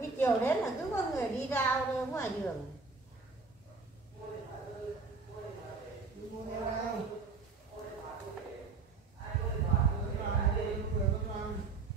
cái chiều đến là cứ có người đi rao thôi ngoài đường.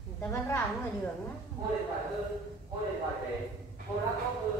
Người ta vẫn rao ngoài đường á. Mua điện thoại hư mua điện thoại về mua laptop hư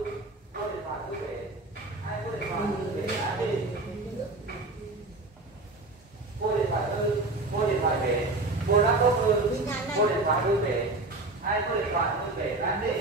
mua điện thoại hư về. Ai có điện thoại hư về ai đi về về đi